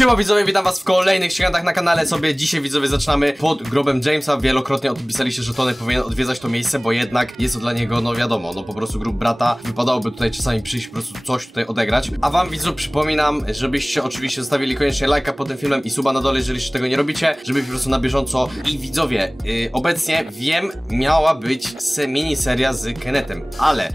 Siema widzowie, witam was w kolejnych ściągach na kanale. Sobie Dzisiaj widzowie zaczynamy pod grobem Jamesa. Wielokrotnie odpisaliście, że Tony powinien odwiedzać to miejsce Bo jednak jest to dla niego, no wiadomo, no po prostu grób brata. Wypadałoby tutaj czasami przyjść, po prostu coś tutaj odegrać. A wam widzów przypominam, żebyście oczywiście zostawili koniecznie lajka pod tym filmem I suba na dole, jeżeli jeszcze tego nie robicie Żeby po prostu na bieżąco. I widzowie, yy, obecnie wiem, miała być se mini seria z Kenetem Ale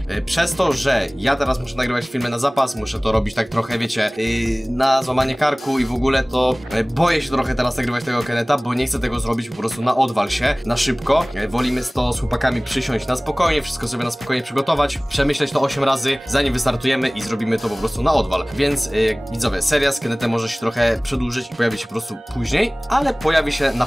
yy, przez to, że ja teraz muszę nagrywać filmy na zapas Muszę to robić tak trochę, wiecie, yy, na złamanie karku i w ogóle to e, boję się trochę teraz nagrywać tego Keneta, bo nie chcę tego zrobić po prostu na odwal się, na szybko. E, Wolimy to z chłopakami przysiąść na spokojnie, wszystko sobie na spokojnie przygotować, przemyśleć to 8 razy, zanim wystartujemy i zrobimy to po prostu na odwal. Więc yy, widzowie, seria z Kenetem może się trochę przedłużyć i pojawi się po prostu później, ale pojawi się na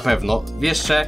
pewno. Jeszcze,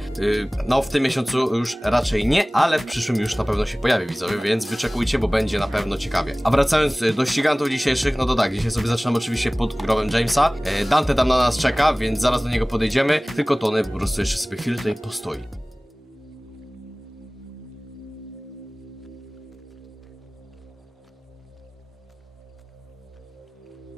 no w tym miesiącu już raczej nie, ale w przyszłym już na pewno się pojawi widzowie, więc wyczekujcie, bo będzie na pewno ciekawie. A wracając do ścigantów dzisiejszych, no to tak, dzisiaj sobie zaczynamy oczywiście pod grobem Jamesa. E, Dante tam na nas czeka, więc zaraz do niego podejdziemy, tylko Tony po prostu jeszcze sobie chwilę tutaj postoi.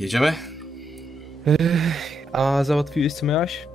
Jedziemy? A załatwiłeś co miałeś?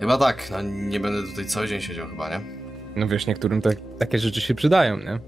Chyba tak, no nie będę tutaj cały dzień siedział chyba, nie? No wiesz, niektórym tak, takie rzeczy się przydają, nie?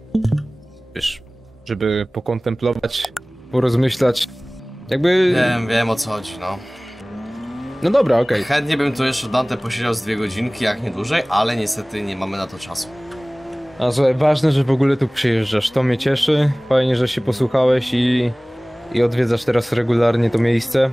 Wiesz, żeby pokontemplować, porozmyślać. Jakby. Wiem, wiem o co chodzi, no. No dobra, okej. Chętnie bym tu jeszcze Dante posiedział z dwie godzinki, jak nie dłużej, ale niestety nie mamy na to czasu. A słuchaj, ważne, że w ogóle tu przyjeżdżasz. To mnie cieszy. Fajnie, że się posłuchałeś i, i odwiedzasz teraz regularnie to miejsce.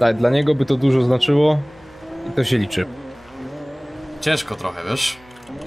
Tak, dla niego by to dużo znaczyło i to się liczy. Ciężko trochę, wiesz?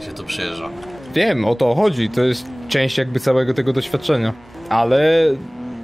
Się tu przyjeżdża. Wiem, o to chodzi. To jest część jakby całego tego doświadczenia. Ale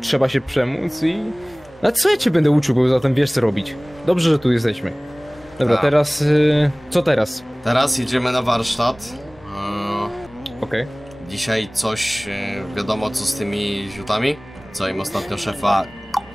trzeba się przemóc i... A co ja cię będę uczył, bo zatem wiesz co robić. Dobrze, że tu jesteśmy. Dobra, Tak. teraz... Y... Co teraz? Teraz jedziemy na warsztat. Yy, Okej. Dzisiaj coś yy, wiadomo co z tymi ziutami? Co im ostatnio szefa...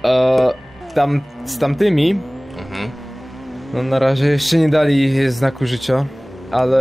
Eee, Tam... Z tamtymi... Mhm. No na razie jeszcze nie dali znaku życia, ale...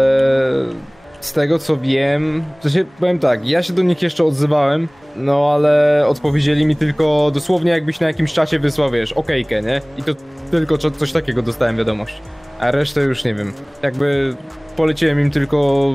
Z tego co wiem... To się powiem tak, ja się do nich jeszcze odzywałem, no ale odpowiedzieli mi tylko dosłownie jakbyś na jakimś czacie wysłał, wiesz, okejkę, nie? I to tylko co, coś takiego dostałem wiadomość. A resztę już nie wiem. Jakby poleciłem im tylko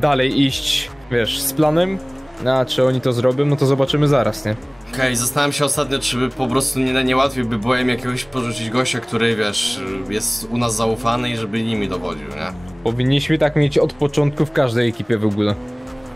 dalej iść, wiesz, z planem. A czy oni to zrobią, no to zobaczymy zaraz, nie? Okej, zastanawiam się ostatnio, czy by po prostu nie, nie łatwiej by było im jakiegoś porzucić gościa, który wiesz, jest u nas zaufany i żeby nimi dowodził, nie? Powinniśmy tak mieć od początku w każdej ekipie w ogóle.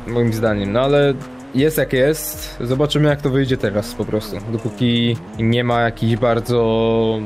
Moim zdaniem, no ale jest jak jest. Zobaczymy jak to wyjdzie teraz po prostu. Dopóki nie ma jakichś bardzo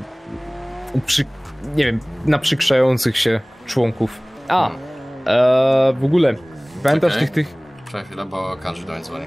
uprzy... nie wiem, naprzykrzających się członków. A, Hmm. e, w ogóle, pamiętasz Okej. tych tych... Czekaj chwilę, bo Kanji do mnie dzwoni.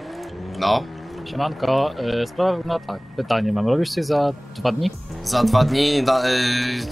No, Siemanko, y, sprawa wygląda tak. Pytanie mam, robisz coś za dwa dni? za dwa dni da, yy,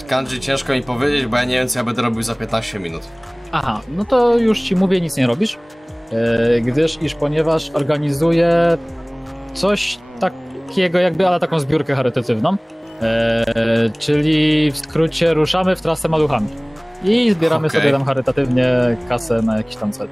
Kanji ciężko mi powiedzieć, bo ja nie wiem co ja będę robił za 15 minut. Aha, no to już ci mówię, nic nie robisz. Y, gdyż, iż ponieważ organizuję coś takiego jakby, ale taką zbiórkę charytatywną. Y, czyli w skrócie ruszamy w trasę maluchami. I zbieramy Okej. sobie tam charytatywnie kasę na jakiś tam cel.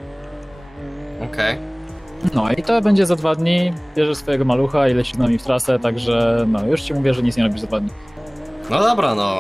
Okej. No i to będzie za dwa dni. Bierzesz swojego malucha i lecisz z nami w trasę, także no już ci mówię, że nic nie robisz za dwa dni. No dobra, no.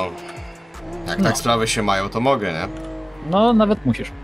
Jak No. tak sprawy się mają, to mogę, nie? No, nawet musisz.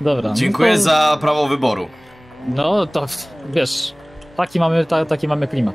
Dobra. Dziękuję no to, za prawo wyboru. No to wiesz, taki mamy, ta, taki mamy klimat.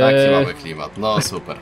Taki Eee, mamy klimat, no super.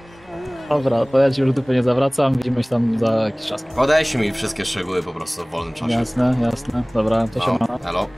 Dobra, to ja ci już dupy nie zawracam, widzimy się tam za jakiś czas. Podajcie mi wszystkie szczegóły po prostu w wolnym czasie. Jasne, jasne. Dobra, to się No, ma. hello?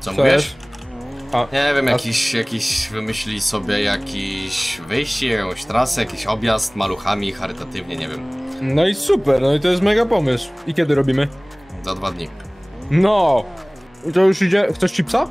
Co, Co mówisz? A, Nie wiem, A- jakiś, jakiś wymyślili sobie jakiś wyjście, jakąś trasę, jakiś objazd maluchami, charytatywnie, nie wiem. no i super, no i to jest mega pomysł. I kiedy robimy? Za dwa dni. No! I to już idzie... Chcesz chipsa?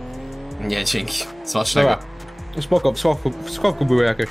Nie, dzięki. Smacznego. Dobra. Spoko, w schowku, w schowku były jakieś.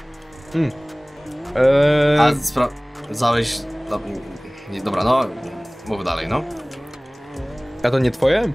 Mm. Eee, A sprawdzałeś... nie, Dobra, no, mów dalej, no. a to nie twoje? N-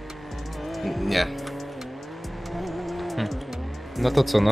Nie. No to co, no...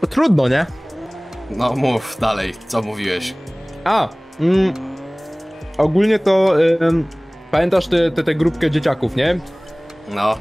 To trudno, nie? No, mów dalej, co mówiłeś. A, mm, ogólnie to... Ym, pamiętasz tę te, te grupkę dzieciaków, nie? No,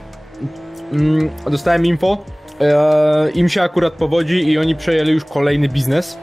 Mm, dostałem info. E, im się akurat powodzi i oni przejęli już kolejny biznes.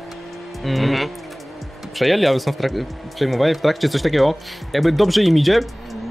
mm, Mhm. przejęli, albo są w trak- przejmowani w trakcie, coś takiego. Jakby dobrze im idzie,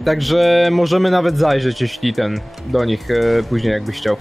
także możemy nawet zajrzeć, jeśli ten, do nich e, później jakbyś chciał.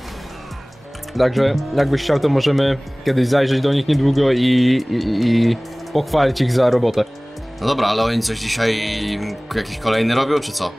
Także jakbyś chciał, to możemy kiedyś zajrzeć do nich niedługo i, i, i pochwalić ich za robotę. No dobra, ale oni coś dzisiaj jakiś kolejny robią, czy co?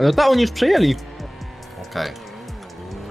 No ta, oni już przejęli. Okej.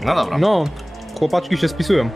No dobra. No, chłopaczki się spisują.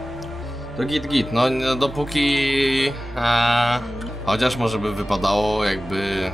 To git git, no no, dopóki... E, chociaż może by wypadało jakby...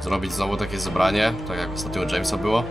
Zrobić znowu takie zebranie, tak jak ostatnio u Jamesa było.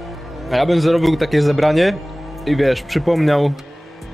A ja bym zrobił takie zebranie i wiesz, przypomniał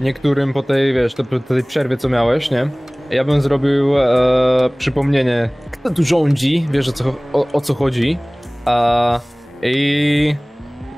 niektórym po tej, wiesz, tej przerwie, co miałeś, nie? Ja bym zrobił e, przypomnienie, kto tu rządzi, wiesz o co, o, o co chodzi. A, i,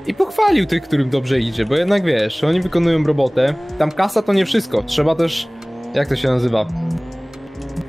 I pochwalił tych, którym dobrze idzie, bo jednak wiesz, oni wykonują robotę. Tam kasa to nie wszystko, trzeba też, jak to się nazywa?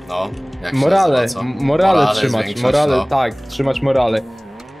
No, jak się Morale, nazywa, co? m- morale, trzymać, morale, no. tak, trzymać morale.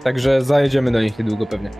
Także zajedziemy do nich niedługo pewnie.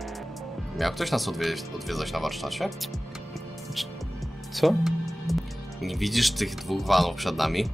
Miał ktoś nas odwie odwiedzać na warsztacie? Co? Nie widzisz tych dwóch vanów przed nami?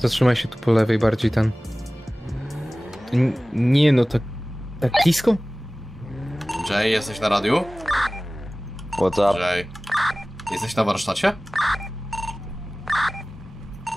Zatrzymaj się tu po lewej bardziej ten. N- nie no, tak. Tak blisko? Jay, jesteś na radiu? What's up? Jay. Jesteś na warsztacie?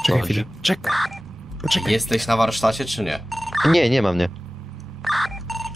Czekaj chwilę. Czekaj. Poczekaj. Jesteś na warsztacie czy nie? Nie, nie mam, nie.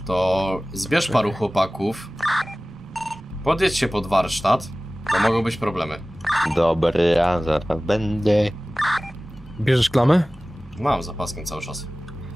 To zbierz paru chłopaków. Podjedźcie pod warsztat, bo mogą być problemy. Dobra, zaraz będę. Bierzesz klamę? Mam za paskiem cały czas.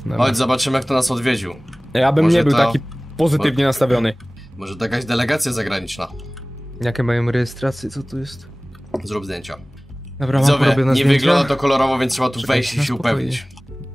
Dobra. Chodź, zobaczymy kto nas odwiedził. Ja bym może nie był to- taki pozytywnie nastawiony. Może to jakaś delegacja zagraniczna. Jakie mają rejestracje? Co tu jest? Zrób zdjęcia. Dobra, mam Widzowie, nie zdjęcia. wygląda to kolorowo, więc trzeba tu Czekaj, wejść i się upewnić.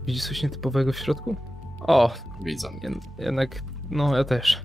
Widzisz coś nietypowego w środku? O, Widzę. jed- jednak, no ja też.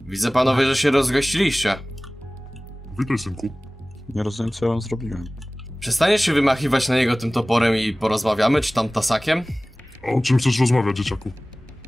Widzę panowie, że się rozgościliście. Witaj, synku. Nie rozumiem, co ja wam zrobiłem. Przestaniesz się wymachiwać na niego tym toporem i porozmawiamy, czy tam tasakiem? O czym chcesz rozmawiać, dzieciaku?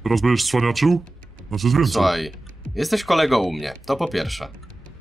Teraz będziesz cwaniaczył? Nas jest więcej. Słuchaj, jesteś kolegą u mnie, to po pierwsze.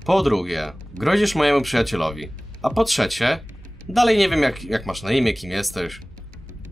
Po drugie, grozisz mojemu przyjacielowi. A po trzecie, dalej nie wiem jak, jak masz na imię, kim jesteś.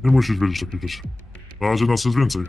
Nie musisz wiedzieć takich rzeczy. Na razie nas jest więcej.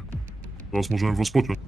Teraz możemy was pociąć.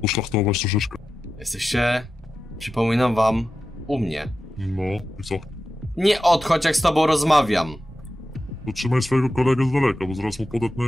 Poszlachtować troszeczkę. Jesteście, przypominam wam, u mnie. No i co? Nie odchodź jak z tobą rozmawiam. To trzymaj swojego kolegę z daleka, bo zaraz mu podatnę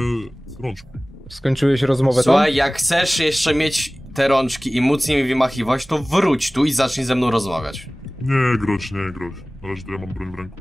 rączki. Skończyłeś rozmowę Słuchaj, jak chcesz jeszcze mieć te rączki i móc nimi wymachiwać, to wróć tu i zacznij ze mną rozmawiać. Nie groź, nie groź. Na razie to ja mam broń w ręku.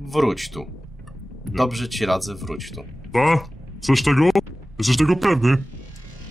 Wróć tu. Dobrze ci radzę, wróć tu. Ta? Chcesz tego? Jesteś tego pewny?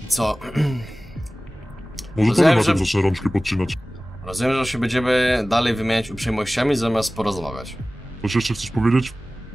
Co? Może Rozumiem, to że... zacznę rączki podcinać. Rozumiem, że się będziemy dalej wymieniać uprzejmościami zamiast porozmawiać. Coś jeszcze chcesz powiedzieć?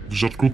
Dzieciaczku?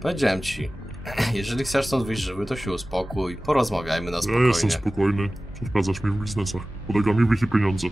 Powiedziałem ci. Jeżeli chcesz stąd wyjść żywy, to się uspokój, porozmawiajmy na Ja spokojnie. jestem spokojny. Przeszkadzasz mi w biznesach. Kolega mi wisi pieniądze.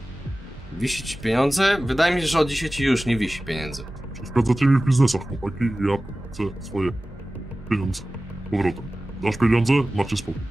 Wisi ci pieniądze? Wydaje mi się, że od dzisiaj ci już nie wisi pieniędzy. Przeszkadzacie mi w biznesach, chłopaki. Ja chcę swoje pieniądze. Powrotem. Dasz pieniądze? Macie spokój.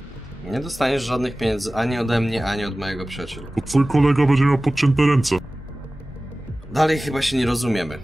Nie dostaniesz żadnych pieniędzy ani ode mnie, ani od mojego przyjaciela. Bo twój kolega będzie miał podcięte ręce. Dalej chyba się nie rozumiemy.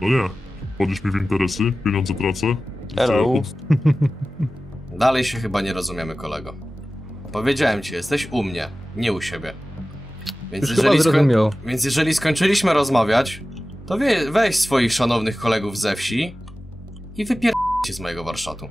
No nie. Wchodzisz mi w interesy, pieniądze tracę. Hello. Dalej się chyba nie rozumiemy, kolego. Powiedziałem ci, jesteś u mnie, nie u siebie. Więc Już jeżeli, skoń... Więc jeżeli skończyliśmy rozmawiać, to wie... weź swoich szanownych kolegów ze wsi i wypierdźcie z mojego warsztatu.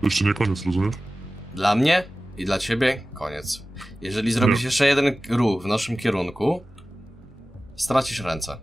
To jeszcze nie koniec, rozumiesz? Dla mnie i dla ciebie koniec. Jeżeli zrobisz Nie. jeszcze jeden ruch w naszym kierunku, stracisz ręce.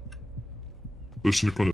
To jeszcze nie koniec.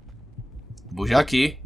Buziaki,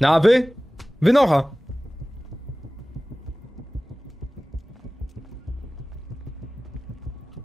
No a wy? Wynocha!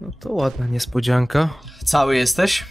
No to ładna niespodzianka. cały jesteś?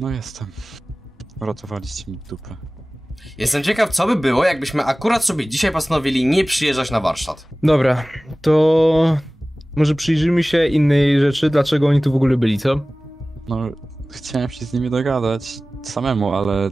No jestem. Uratowaliście mi dupę. Jestem ciekaw, co by było, jakbyśmy akurat sobie dzisiaj postanowili nie przyjeżdżać na warsztat. Dobra, to może przyjrzyjmy się innej rzeczy, dlaczego oni tu w ogóle byli, co? No, chciałem się z nimi dogadać samemu, ale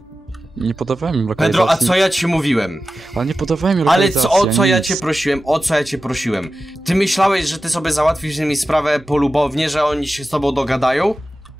nie podawałem im lokalizacji. Pedro, a co ja ci mówiłem? Ale nie podawałem im Ale co, o co ja nic. cię prosiłem? O co ja cię prosiłem? Ty myślałeś, że ty sobie załatwisz z nimi sprawę polubownie, że oni się z tobą dogadają?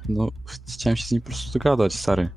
No, chciałem się z nim po prostu dogadać, stary.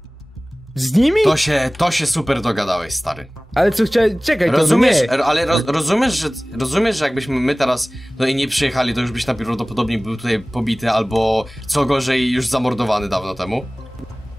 Z nimi? To się, to się super dogadałeś, stary. Ale co chciałeś... Czekaj, to Rozumiesz, nie. r- ale roz, rozumiesz, że, rozumiesz, że jakbyśmy my teraz no i nie przyjechali, to już byś najprawdopodobniej był tutaj pobity albo co gorzej już zamordowany dawno temu.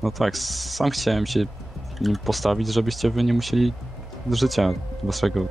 No tak, sam chciałem się nim postawić, żebyście wy nie musieli życia waszego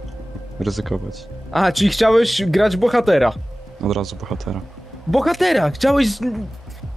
ryzykować. A, czyli chciałeś grać bohatera. Od razu bohatera. Bohatera! Chciałeś...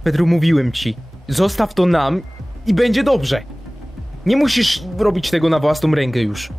Pedro, mówiłem ci. Zostaw to nam i będzie dobrze. Nie musisz robić tego na własną rękę już.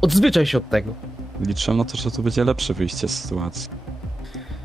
Odzwyczaj się od tego. Liczę na to, że to będzie lepsze wyjście z sytuacji.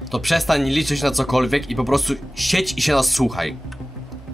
To przestań liczyć na cokolwiek i po prostu siedź i się nas słuchaj.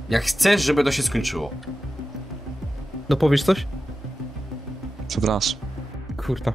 Jak chcesz, żeby to się skończyło. No powiesz coś? Przepraszam. Kurwa.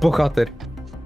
Bohater.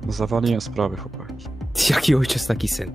Zawaliłem sprawy, chłopaki. Jaki ojciec, taki syn.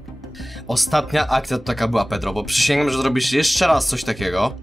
Ostatnia akcja to taka była, Pedro, bo przysięgam, że zrobisz jeszcze raz coś takiego.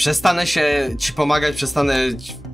Przestanę się ci pomagać, przestanę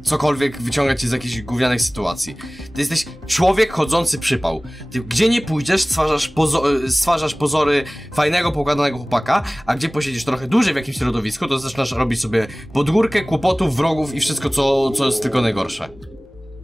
cokolwiek wyciągać ci z jakichś gównianych sytuacji. Ty jesteś człowiek chodzący przypał. Ty gdzie nie pójdziesz, stwarzasz, pozo y, stwarzasz pozory fajnego, poukładanego chłopaka, a gdzie posiedzisz trochę dłużej w jakimś środowisku, to zaczynasz robić sobie podgórkę, kłopotów, wrogów i wszystko, co, co jest tylko najgorsze.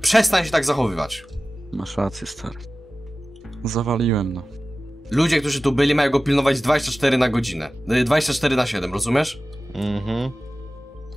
Przestań się tak zachowywać. Masz rację, stary. Zawaliłem, no. Ludzie, którzy tu byli, mają go pilnować 24 na godzinę. Y, 24 na 7, rozumiesz? Mhm.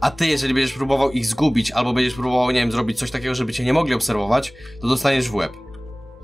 A ty, jeżeli będziesz próbował ich zgubić, albo będziesz próbował, nie wiem, zrobić coś takiego, żeby cię nie mogli obserwować, to dostaniesz w łeb.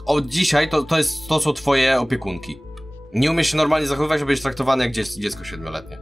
Od dzisiaj to, to jest to, są twoje opiekunki. Nie umiesz się normalnie zachowywać, że będziesz traktowany jak dziecko, dziecko siedmioletnie.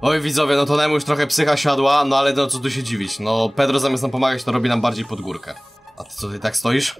Oj widzowie, no to nam już trochę psycha siadła, no ale no co tu się dziwić, no Pedro zamiast nam pomagać, to robi nam bardziej pod górkę. A ty co, ty tak stoisz?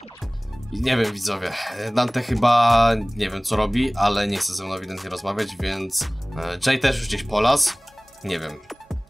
Nie wiem widzowie, Dante chyba nie wiem co robi, ale nie chce ze mną ewidentnie rozmawiać, więc e, Jay też już gdzieś polas. Nie wiem,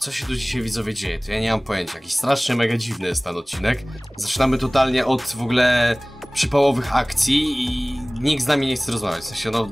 co się tu dzisiaj widzowie dzieje, to ja nie mam pojęcia. Jakiś strasznie mega dziwny jest ten odcinek. Zaczynamy totalnie od w ogóle przypałowych akcji i nikt z nami nie chce rozmawiać. W sensie, no,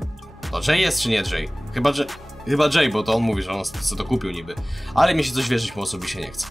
no Jay jest czy nie Jay? Chyba, że, chyba Jay, bo to on mówi, że on sobie to kupił niby. Ale mi się coś wierzyć mu osobiście nie chce.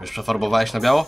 Już przefarbowałeś na biało?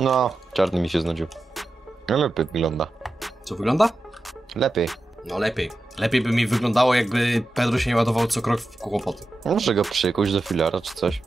No, czarny mi się znudził. No lepiej wygląda. Co wygląda? Lepiej. No lepiej. Lepiej by mi wyglądało, jakby Pedro się nie ładował co krok w kłopoty. Może go przykuć do filara czy coś.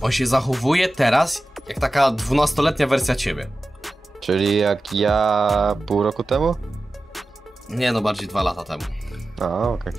On się zachowuje teraz jak taka dwunastoletnia wersja ciebie. Czyli jak ja pół roku temu? Nie no, bardziej dwa lata temu. A, okej.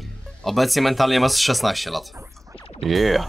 Obecnie mentalnie masz 16 lat. Yeah.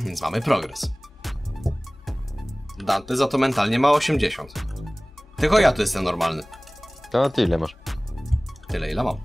Więc mamy progres. Dante za to mentalnie ma 80. Tylko ja tu jestem normalny. To ty ile masz? Tyle ile mam.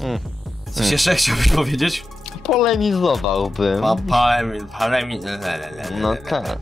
Mm. Coś jeszcze chciałbyś powiedzieć? Polemizowałbym. Pa, palemi, palemi, No tak.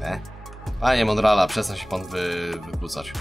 Panie Monrala, przestań się pan wy, wykłócać.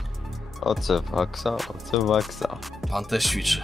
Oce waksa, oce waksa. Pan też ćwiczy.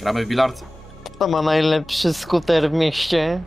Gramy w bilard? Kto ma najlepszy skuter w mieście?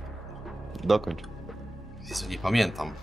Dokończ. Jezu, nie pamiętam.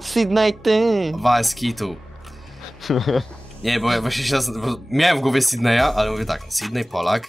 Sydney ty! Walski tu. Nie, bo ja właśnie się miałem w głowie Sydneya, ale mówię tak, Sydney Polak,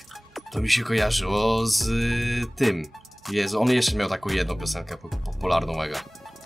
to mi się kojarzyło z y, tym. Jezu, on jeszcze miał taką jedną piosenkę po- popularną mega.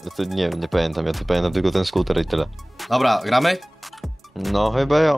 Ja to nie nie pamiętam, ja to pamiętam tylko ten skuter i tyle. Dobra, gramy? No chyba ja.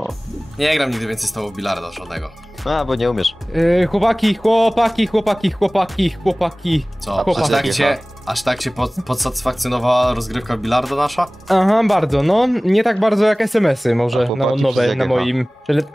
Nie gram nigdy więcej z tobą w bilarda żadnego. A, bo nie umiesz. Yy, chłopaki, chłopaki, chłopaki, chłopaki, chłopaki. Co, Chłopak. aż tak Jaka? cię, aż tak cię pod, podsatysfakcjonowała rozgrywka w bilarda nasza? Aha, bardzo, no. Nie tak bardzo jak SMS-y może, no, nowe na moim...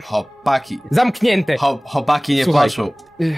Chłopaki, Zamknięte! Ho, chłopaki nie Słuchaj. płaczą. Yy,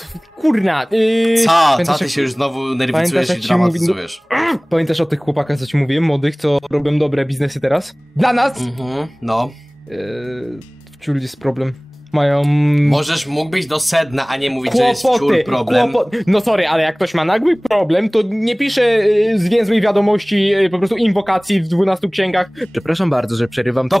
kurna, yy... Co, co ty jak- się już znowu nerwicujesz i ci mówi- dramatyzujesz? Pamiętasz o tych chłopakach, co ci mówiłem, młodych, co robią dobre biznesy teraz? Dla nas! Mhm, no. Yy, wczuli jest problem. Mają... Możesz, mógłbyś do sedna, a nie mówić, że jest Kłopoty, wciul problem. kłopo- No sorry, ale jak ktoś ma nagły problem, to nie pisze y, zwięzłej wiadomości, y, po prostu inwokacji w 12 księgach. Przepraszam bardzo, że przerywam To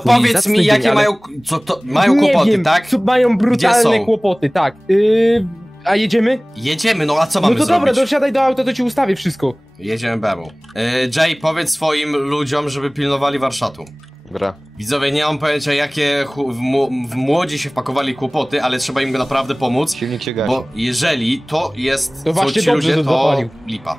powiedz mi, dzień, jakie ale mają, co to, mają nie kłopoty, wiem, tak? Co, mają brutalne kłopoty, tak. Y, a jedziemy? Jedziemy, no a co mamy no to zrobić? dobra, dosiadaj do auta, to ci ustawię wszystko. Jedziemy bemu. Yy, Jay, powiedz swoim ludziom, żeby pilnowali warsztatu. Gra. Widzowie, nie mam pojęcia, jakie w, w młodzi się wpakowali kłopoty, ale trzeba im naprawdę pomóc. Silnik się gasi. Bo jeżeli to jest, To właśnie ci dobrze, ludzie, że to lipa,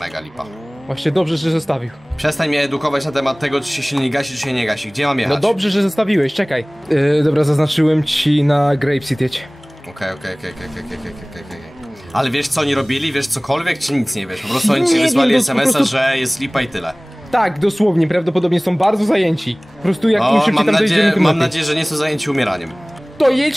mega lipa. Właśnie dobrze, że zostawił. Przestań mnie edukować na temat tego, czy się silnik gasi, czy się nie gasi. Gdzie mam jechać? No dobrze, że zostawiłeś, czekaj. Y, dobra, zaznaczyłem ci na Grapeseed jedź. Okej, okej, okej, okej, okej, okej, okej, okej. Ale wiesz co oni robili? Wiesz cokolwiek, czy nic nie wiesz? Po prostu oni ci Nie wysłali no, SMS-a, prostu- że jest lipa i tyle. Tak, dosłownie, prawdopodobnie są bardzo zajęci. Po prostu jak im O, szybciej mam, tam dojdziemy, nadzieję, tym mam lepiej. nadzieję, że nie są zajęci umieraniem. To jedź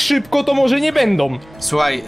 szybko, to może nie będą. Słuchaj, yy,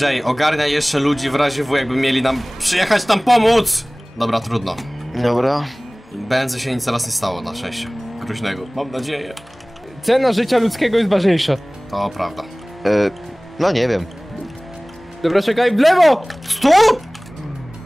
Jay, ogarniaj jeszcze ludzi w razie W, jakby mieli nam przyjechać tam pomóc! Dobra, trudno. Dobra. Benzy się nic teraz nie stało, na szczęście. Gruźnego. Mam nadzieję. Cena życia ludzkiego jest ważniejsza. To prawda. E, no nie wiem. Dobra, czekaj, w lewo! Tu?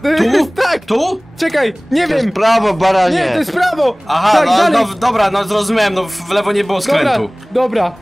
Tu? tak, Tu? czekaj, nie To wiem! jest prawo, baranie! Nie, to jest prawo! Aha, tak, no, dalej. no dobra, no zrozumiałem, no w lewo nie było Dobra, skrętu. dobra.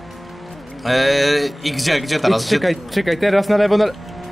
Eee, I gdzie, gdzie teraz? Idź, Gdzie? czekaj, czekaj, teraz na lewo, na,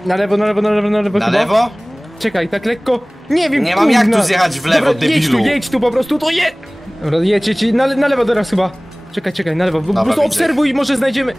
na lewo, na lewo, na lewo, na lewo Na chyba. lewo? Czekaj, tak lekko. Nie wiem, Nie mam jak kurna. tu zjechać w lewo, Dobra, jedź tu, debilu. jedź tu po prostu, to jedź! Dobra, jedź, jedź, na, na lewo teraz chyba. Czekaj, czekaj, na lewo, po Dobra, prostu widzę. obserwuj, może znajdziemy...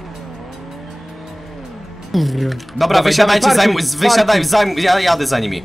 Dobra, Dawaj, wysiadajcie, dawaj, parkuj, wysiadaj, parkuj. ja jadę za nimi.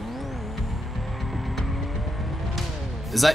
Zaj...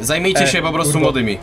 Zajmijcie E, się po prostu kurwa. młodymi.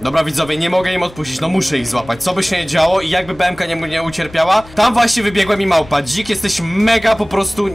Dobra widzowie, nie mogę im odpuścić, no muszę ich złapać. Co by się nie działo i jakby BMK nie, nie ucierpiała, tam właśnie wybiegła mi małpa. Dzik, jesteś mega po prostu...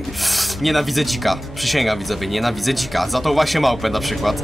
Nienawidzę dzika. Przysięgam widzowie, nienawidzę dzika. Za tą właśnie małpę na przykład.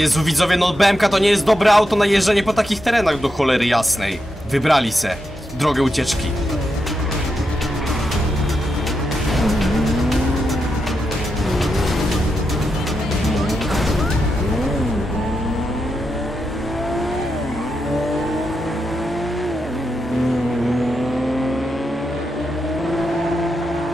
Jezu widzowie, no BMK to nie jest dobre auto na jeżdżenie po takich terenach do cholery jasnej. Wybrali se drogę ucieczki.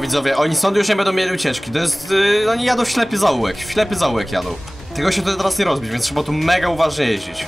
Widzowie, oni stąd już nie będą mieli ucieczki. To jest. Yy, oni jadą w ślepy zaułek. W ślepy zaułek jadą. Tego się tutaj teraz nie rozbić, więc trzeba tu mega uważnie jeździć.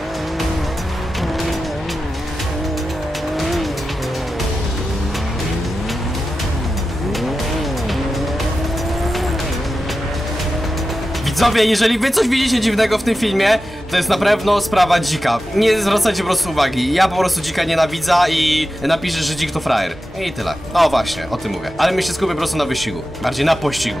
Widzowie, jeżeli wy coś widzicie dziwnego w tym filmie, to jest na pewno sprawa dzika. Nie zwracajcie po prostu uwagi. Ja po prostu dzika nienawidzę i napiszę, że dzik to frajer. I tyle. O właśnie, o tym mówię. Ale my się skupię po prostu na wyścigu. Bardziej na pościgu.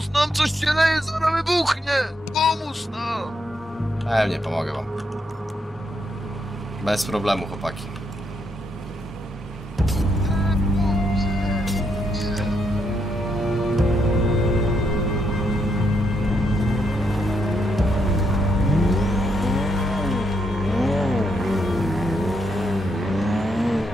Pomóż nam, coś się leje, zaraz wybuchnie! Pomóż nam! E, nie pomogę wam. Bez problemu, chłopaki.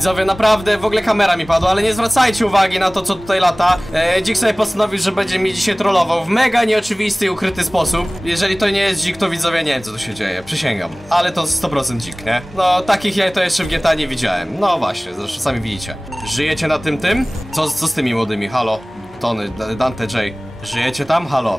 Widzowie, naprawdę, w ogóle kamera mi padła, ale nie zwracajcie uwagi na to, co tutaj lata. E, dzik sobie postanowił, że będzie mnie dzisiaj trollował w mega nieoczywisty i ukryty sposób. Jeżeli to nie jest dzik, to widzowie nie wiem, co tu się dzieje, przysięgam. Ale to 100% dzik, nie? No, takich ja to jeszcze w GTA nie widziałem. No właśnie, zresztą sami widzicie. Żyjecie na tym tym? Co, co z tymi młodymi? Halo? Tony, Dante, J. Żyjecie tam? Halo?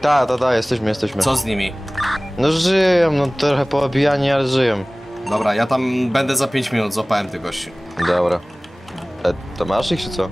Ta, ta, ta, jesteśmy, jesteśmy. Co z nimi? No żyją, no trochę poobijani, ale żyją. Dobra, ja tam będę za 5 minut, złapałem tych gości. Dobra. E, to masz ich czy co?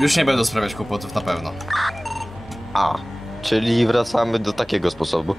Już nie będę sprawiać kłopotów na pewno. A. Czyli wracamy do takiego sposobu.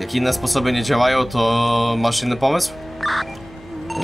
Jak inne sposoby nie działają, to masz inny pomysł?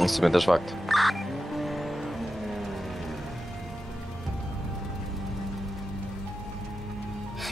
W sumie też fakt.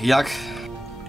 Jak?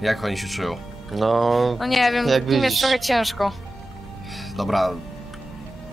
Jak oni się czują? No... No nie wiem, Jak tym jest widzisz. trochę ciężko. Dobra.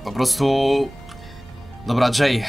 Po prostu. Dobra, Jay.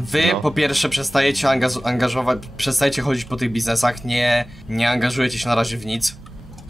Wy No. po pierwsze przestajecie angaż angażować, przestajecie chodzić po tych biznesach, nie, nie angażujecie się na razie w nic.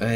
Yy,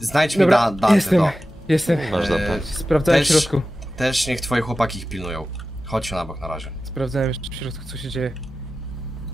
znajdź mi Dobra, da, Dante, jestem, no. jestem. Masz zapłać. Sprawdzałem w Też- środku. Też niech twoje chłopaki ich pilnują. Chodźcie na bok na razie. Sprawdzałem jeszcze w środku, co się dzieje.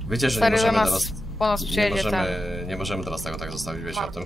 Wiecie, że nie Stary możemy nas, teraz... po nas Nie możemy, nie możemy teraz tego tak zostawić, wiecie o tym.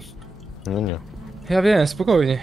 No nie. Ja wiem, spokojnie.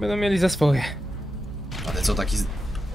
Będą mieli za swoje. Ale co, taki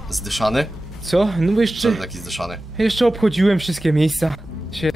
zdyszany? Co? No bo Co jeszcze, ty taki zdyszany? jeszcze obchodziłem wszystkie miejsca. Się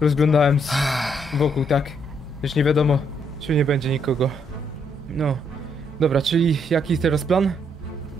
rozglądałem z- wokół, tak? Już nie wiadomo, czy nie będzie nikogo. No. Dobra, czyli jaki teraz plan?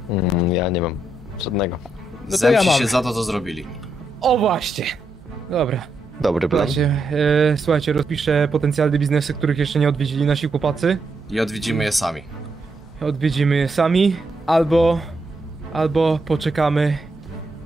Mm, ja nie mam żadnego. No ja Zemści mam. się za to, co zrobili. O właśnie! Dobra. Dobry plan. Słuchajcie, e, słuchajcie, rozpiszę potencjalne biznesy, których jeszcze nie odwiedzili nasi chłopacy. I odwiedzimy je sami. Odwiedzimy je sami, albo... Albo poczekamy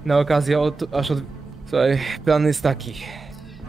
na okazję, od, aż od... Słuchaj, plan jest taki.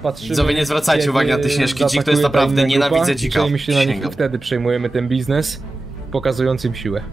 Patrzymy, Widzowie, nie zwracajcie uwagi na te śnieżki, dzik to jest naprawdę, inna nienawidzę grupa, dzika. się na nich i wtedy przejmujemy ten biznes, pokazując im siłę.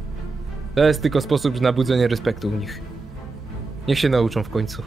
To jest tylko sposób na budzenie respektu w nich. Niech się nauczą w końcu.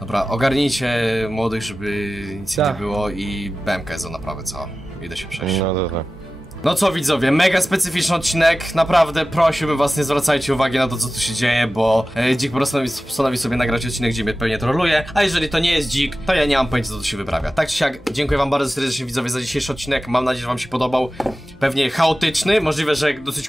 Dobra, ogarnijcie młodych, żeby nic Tak. nie było i BMK jest do naprawy cała. Idę się przejść. No tak. No co widzowie, mega specyficzny odcinek, naprawdę prosiłbym was nie zwracajcie uwagi na to co tu się dzieje, bo e, Dzik po prostu postanowi, sobie nagrać odcinek, gdzie mnie pewnie troluje, a jeżeli to nie jest Dzik, to ja nie mam pojęcia co tu się wyprawia. Tak czy siak, dziękuję wam bardzo serdecznie widzowie za dzisiejszy odcinek, mam nadzieję, że wam się podobał, pewnie chaotyczny, możliwe, że dosyć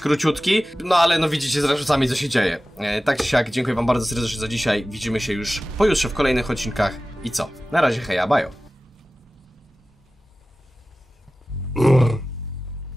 króciutki, no ale no widzicie zresztą sami co się dzieje. E, tak czy siak, dziękuję wam bardzo serdecznie za dzisiaj, widzimy się już pojutrze w kolejnych odcinkach i co? Na razie heja, bajo.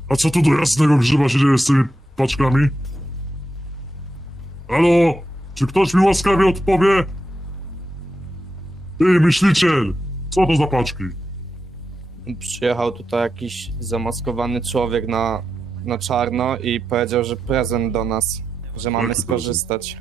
A co tu do jasnego grzyba się dzieje z tymi paczkami? Halo? Czy ktoś mi łaskawie odpowie? Ty, myśliciel! Co to za paczki? Przyjechał tutaj jakiś zamaskowany człowiek na, na czarno i powiedział, że prezent do nas, że mamy Jaki skorzystać.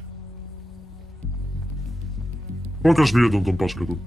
Pokaż mi jedną tą paczkę tu.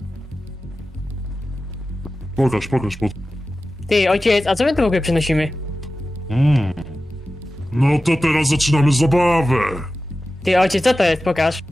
Pokaż, pokaż, pokaż. Ty, ojciec, a co my tu w ogóle przynosimy? Mm. No to teraz zaczynamy zabawę. Ty, ojciec, co to jest? Pokaż.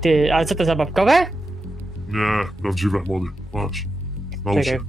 Ty, ale co to zabawkowe? Nie, prawdziwe młody. Masz. Naucz się. Czekaj.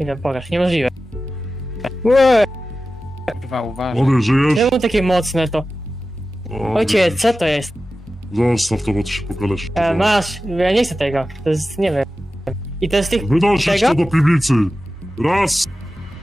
Nie, pokaż, niemożliwe. Łe, Kurwa, uważaj. Młody, żyjesz? czemu takie mocne to? O, Ojciec, co to jest? Zostaw to, bo ty się pokaleczysz. E, masz, ja nie chcę tego. To jest, nie wiem. I to jest tych... Wynosisz tego? to do piwnicy. Raz.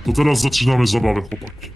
To teraz zaczynamy zabawę, chłopaki.